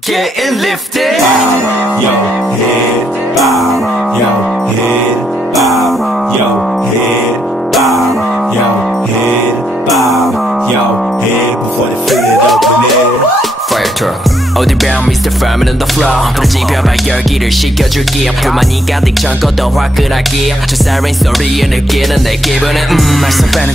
getting lifted. Bob your head, bob your head, bob your head, bob your head, bob your head before they fill it up in there. Fire truck. 어디 보면 Mr. Firm on the floor 부러지펴봐 열기를 식혀줄게 불만이 가득 전거더 화끈하게 저 siren 소리에 느끼는 내 기분은 음 말썽 빼는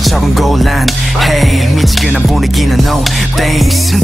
척은 곤란 Hey 미치겠나 분위기는 no thanks 흔들리는 내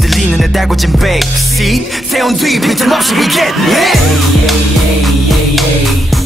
달궈진 backseat 세운 뒤 빈틈없이 we get lit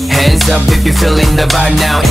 Hands up if you're feeling the vibe now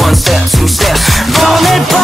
One step, two step 오늘 밤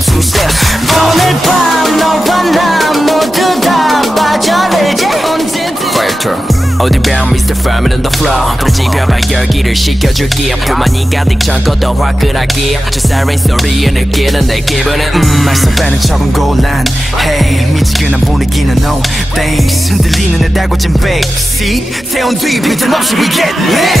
어디 보면 Mr. Firm on the floor 부러지펴봐 열기를 식혀줄게 불만이 가득 전거더 화끈하게 저 siren 소리에 느끼는 내 기분은 음 말썽 빼는 척은 곤란 Hey 미치겠나 분위기는 no thanks 흔들리는 내 달궈진 backseat 세운 뒤 빈틈없이 we get lit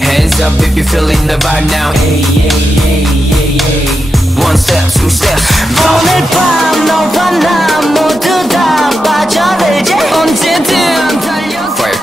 Hands up if you're feeling the vibe now One step, two step 오늘 밤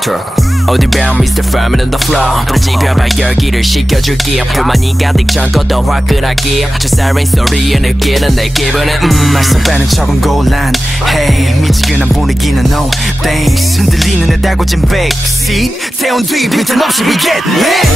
달려가 Fire truck 어디 보면 Mr. Firm on the floor 부러지펴봐 열기를 식혀줄게 불만이 가득 전거더 화끈하게 저 siren 소리에 느끼는 내 기분은 음 말썽 빼는 척은 곤란 Hey 미치겠나 분위기는 no thanks 흔들리는 내 달궈진 backseat 세운 뒤 빈틈없이 we get lit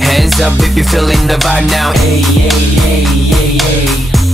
Hands up if you're feeling the vibe now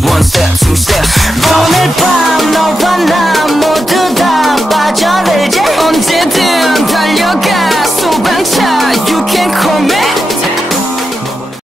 One step, two step 오늘 밤 너와 나